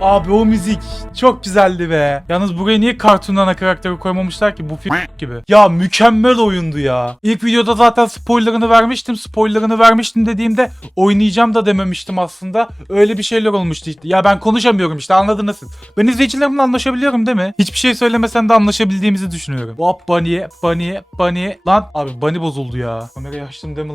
Abi o müzik çok güzeldi be. Yalnız buraya niye kartun ana karakteri koymamışlar ki bu film gibi. Ya mükemmel oyundu ya. İlk videoda zaten spoilerını vermiştim. Spoilerını vermiştim dediğimde oynayacağım da dememiştim aslında. Öyle bir şeyler olmuştu işte. Ya ben konuşamıyorum işte anladınız siz. Ben izleyicilerimle anlaşabiliyorum değil mi? Hiçbir şey söylemesen de anlaşabildiğimizi düşünüyorum. Hop bunny, bunny, bunny. Lan abi bunny bozuldu ya. Kamerayı açtım değil mi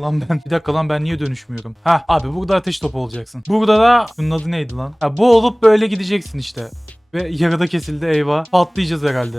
lan ben? Bir dakika lan ben niye dönüşmüyorum? Ha abi burada ateş topu olacaksın. Burada da bunun adı neydi lan? Ha bu olup böyle gideceksin işte. Ve yarıda kesildi eyvah. Patlayacağız herhalde.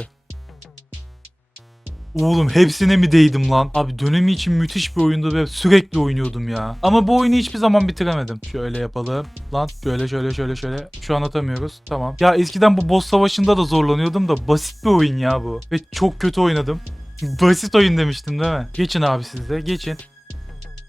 Oğlum hepsine mi değdim lan? Abi dönemi için müthiş bir oyundu ve sürekli oynuyordum ya. Ama bu oyunu hiçbir zaman bitiremedim. Şöyle yapalım. Lan şöyle şöyle şöyle şöyle. Şu an atamıyoruz. Tamam. Ya eskiden bu boss savaşında da zorlanıyordum da basit bir oyun ya bu. Ve çok kötü oynadım. basit oyun demiştim değil mi? Geçin abi siz de geçin.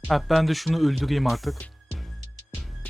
Ha ben de şunu öldüreyim artık.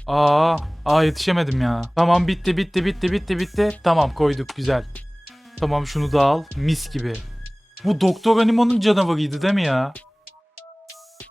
Aa, aa yetişemedim ya. Tamam bitti bitti bitti bitti bitti. Tamam koyduk güzel. Tamam şunu da al. Mis gibi. Bu Doktor Animo'nun canavarıydı değil mi ya?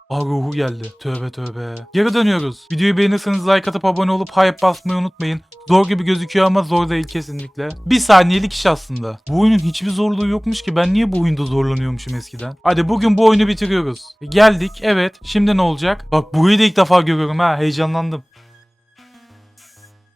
Aa ruhu geldi. Tövbe tövbe. Geri dönüyoruz. Videoyu beğenirseniz like atıp abone olup hype basmayı unutmayın. Zor gibi gözüküyor ama zor değil kesinlikle. Bir saniyelik iş aslında. Bu oyunun hiçbir zorluğu yokmuş ki ben niye bu oyunda zorlanıyormuşum eskiden? Hadi bugün bu oyunu bitiriyoruz. E, Geldik evet. Şimdi ne olacak? Bak burayı da ilk defa görüyorum ha heyecanlandım.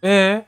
E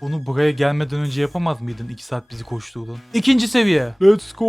Bunu buraya gelmeden önce yapamaz mıydın 2 saat bizi koştuğun? İkinci seviye. Let's go.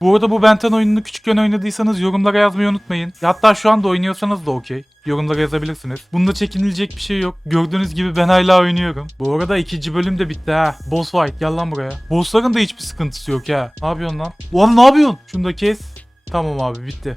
Bu arada bu Benten oyununu küçükken oynadıysanız yorumlara yazmayı unutmayın. Hatta şu anda oynuyorsanız da okey. Yorumlara yazabilirsiniz. Bunda çekinilecek bir şey yok. Gördüğünüz gibi ben hala oynuyorum. Bu arada ikinci bölüm de bitti ha. Boss fight gel lan buraya. Bossların da hiçbir sıkıntısı yok ha. Ne yapıyorsun lan? Lan ne yapıyorsun? Şunu da kes. Tamam abi bitti.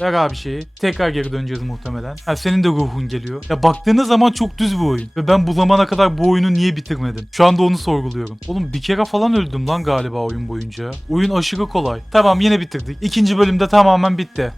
Ver abi şeyi. Tekrar geri döneceğiz muhtemelen. Ha senin de ruhun geliyor. Ya baktığınız zaman çok düz bir oyun. Ve ben bu zamana kadar bu oyunu niye bitirmedim? Şu anda onu sorguluyorum. Oğlum bir kere falan öldüm lan galiba oyun boyunca. Oyun aşırı kolay. Tamam yine bitirdik. İkinci bölümde tamamen bitti.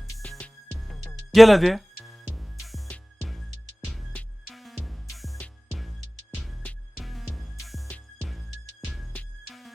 Gel hadi.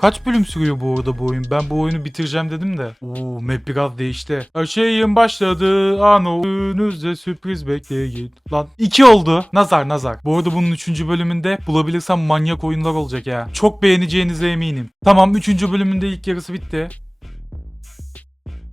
Kaç bölüm sürüyor bu arada bu oyun? Ben bu oyunu bitireceğim dedim de. Oo map biraz değişti. Her şeyin başladığı an o önünüzde sürpriz bekleyin. Lan iki oldu. Nazar nazar. Bu arada bunun üçüncü bölümünde bulabilirsem manyak oyunlar olacak ya. Çok beğeneceğinize eminim. Tamam üçüncü bölümünde ilk yarısı bitti.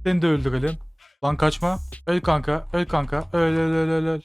Seni de öldürelim. Lan kaçma. Öl kanka. Öl kanka. Öl öl öl öl.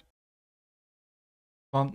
Lan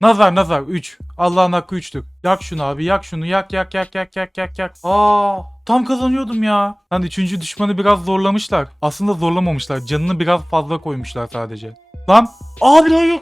Nazar nazar 3. Allah'ın hakkı 3'tür. Yak şunu abi yak şunu yak yak yak yak yak yak yak. Aa tam kazanıyordum ya. Lan üçüncü düşmanı biraz zorlamışlar. Aslında zorlamamışlar. Canını biraz fazla koymuşlar sadece. Lan abi hayır.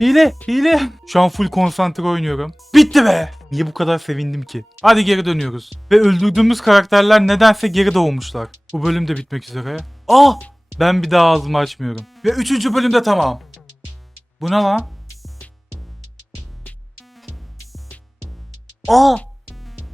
Hile hile. Şu an full konsantre oynuyorum. Bitti be. Niye bu kadar sevindim ki? Hadi geri dönüyoruz. Ve öldürdüğümüz karakterler nedense geri doğmuşlar. Bu bölüm de bitmek üzere. Ah! Ben bir daha ağzımı açmıyorum. Ve üçüncü bölümde tamam. Bu ne lan? Aa!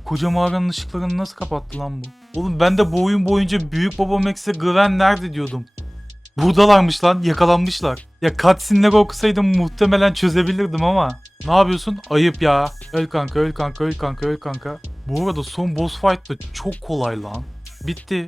Koca mağaranın ışıklarını nasıl kapattı lan bu? Oğlum ben de bu oyun boyunca Büyük Baba Max'e Gwen nerede diyordum. Buradalarmış lan yakalanmışlar. Ya cutscene'leri okusaydım muhtemelen çözebilirdim ama. Ne yapıyorsun? Ayıp ya. Öl kanka öl kanka öl kanka öl kanka. Bu arada son boss fight da çok kolay lan. Bitti.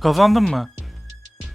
Kazandın mı?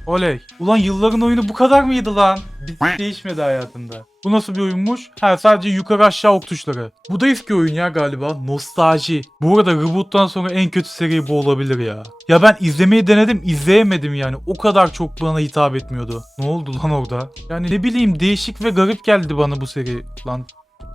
Oley. Ulan yılların oyunu bu kadar mıydı lan? Bir değişmedi hayatımda. Bu nasıl bir oyunmuş? Ha sadece yukarı aşağı ok tuşları. Bu da eski oyun ya galiba. Nostalji. Bu arada reboot'tan sonra en kötü seri bu olabilir ya. Ya ben izlemeyi denedim izleyemedim yani. O kadar çok bana hitap etmiyordu. Ne oldu lan orada? Yani ne bileyim değişik ve garip geldi bana bu seri. Lan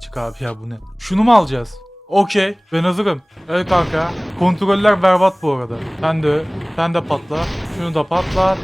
çık abi ya bu ne? Şunu mu alacağız? Okey ben hazırım. Evet kanka. Kontroller berbat bu arada. Sen de sen de patla. Şunu da patlat.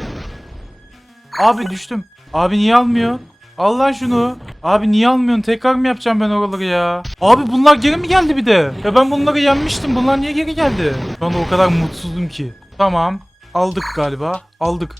Abi düştüm. Abi niye almıyor? Al lan şunu. Abi niye almıyorsun? Tekrar mı yapacağım ben oraları ya? Abi bunlar geri mi geldi bir de? Ya ben bunları yenmiştim. Bunlar niye geri geldi? Şu anda o kadar mutsuzum ki. Tamam. Aldık galiba. Aldık.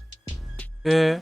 Ee.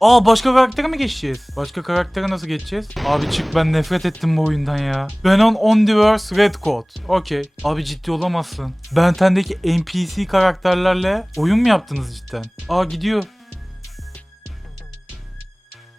Aa başka karaktere mi geçeceğiz? Başka karaktere nasıl geçeceğiz? Abi çık ben nefret ettim bu oyundan ya. Benon Ondiverse Red Coat. Okey. Abi ciddi olamazsın. Benten'deki NPC karakterlerle oyun mu yaptınız cidden? Aa gidiyor.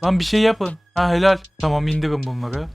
Lan bir şey yapın. Ha helal. Tamam indirin bunları.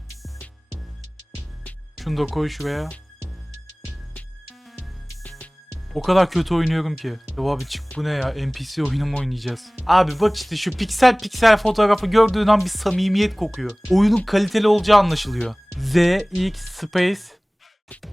Şunu da koy şuraya. O kadar kötü oynuyorum ki. Ya abi çık bu ne ya? NPC oyunu mu oynayacağız? Abi bak işte şu piksel piksel fotoğrafı gördüğün an bir samimiyet kokuyor. Oyunun kaliteli olacağı anlaşılıyor. Z, X, Space,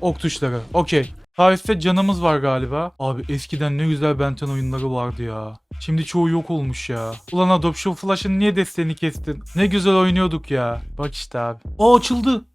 ok tuşları. Okey. Tarihte canımız var galiba. Abi eskiden ne güzel Benten oyunları vardı ya. Şimdi çoğu yok olmuş ya. Ulan Adoption Flash'ın niye desteğini kestin? Ne güzel oynuyorduk ya. Bak işte abi. Aa açıldı.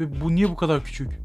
Ve bu niye bu kadar küçük?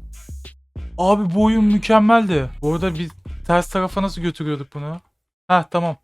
Abi bu oyun mükemmeldi. Bu arada biz ters tarafa nasıl götürüyorduk bunu? Ha tamam.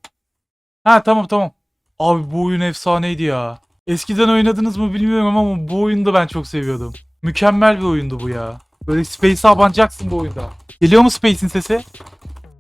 Ha tamam tamam. Abi bu oyun efsaneydi ya. Eskiden oynadınız mı bilmiyorum ama bu oyunu da ben çok seviyordum. Mükemmel bir oyundu bu ya. Böyle Space'e abanacaksın bu oyunda. Geliyor mu Space'in sesi?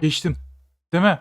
Geçtim. Değil mi?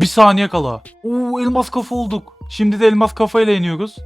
Bir saniye kala. Oo elmas kafa olduk. Şimdi de elmas kafayla iniyoruz.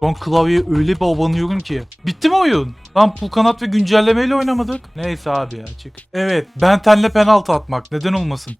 Şu an klavyeye öyle bir abanıyorum ki. Bitti mi oyun? Lan pul kanat ve güncellemeyle oynamadık. Neyse abi ya çık. Evet Benten'le penaltı atmak neden olmasın.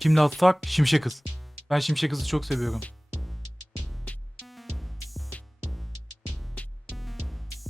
Kimle atsak? Şimşek kız. Ben Şimşek kızı çok seviyorum.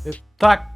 E, tak.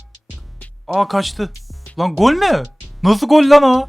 Aa kaçtı. Lan gol mü? Nasıl gol lan o?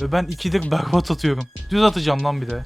Ve ben ikidir berbat atıyorum. Düz atacağım lan bir de.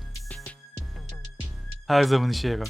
Her zaman işe yarar.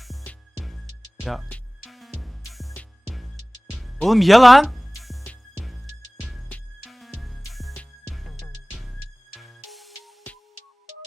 Ya. Oğlum ya lan.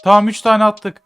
Tamam 3 tane attık.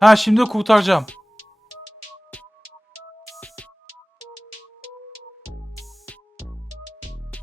Ha şimdi kurtaracağım.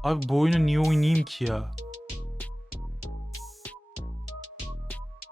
Abi bu oyunu niye oynayayım ki ya?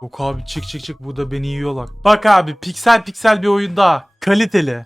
Yok abi çık çık çık burada beni yiyorlar. Bak abi piksel piksel bir oyun daha. Kaliteli.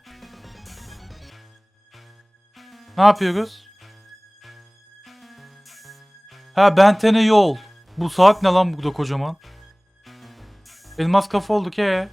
Ne yapıyoruz? Ha Bentene yol. Bu saat ne lan burada kocaman? Elmas kafa olduk he.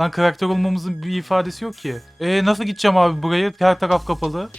Lan karakter olmamızın bir ifadesi yok ki. E nasıl gideceğim abi burayı? Her taraf kapalı.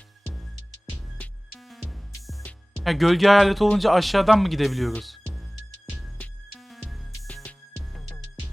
Ha, gölge hayalet olunca aşağıdan mı gidebiliyoruz?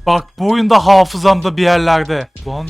Bak bu oyunda hafızamda bir yerlerde. Lan.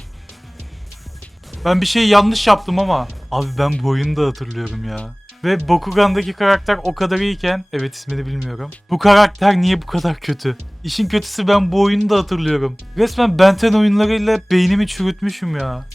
Ben bir şey yanlış yaptım ama. Abi ben bu oyunu da hatırlıyorum ya. Ve Bakugan'daki karakter o kadar iyiyken, evet ismini bilmiyorum. Bu karakter niye bu kadar kötü? İşin kötüsü ben bu oyunu da hatırlıyorum. Resmen Benten oyunlarıyla beynimi çürütmüşüm ya.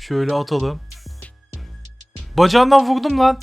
Şöyle atalım. Bacağından vurdum lan.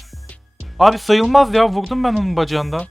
Abi sayılmaz ya vurdum ben onun bacağından.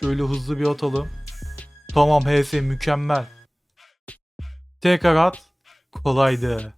Şöyle hızlı bir atalım. Tamam HS mükemmel. Tekrar at. Kolaydı.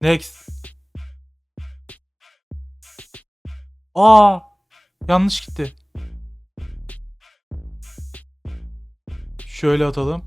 Next. Aa, yanlış gitti. Şöyle atalım.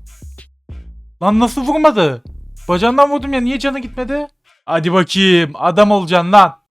Lan nasıl vurmadı? Bacağından vurdum ya niye canı gitmedi? Hadi bakayım adam olacaksın lan.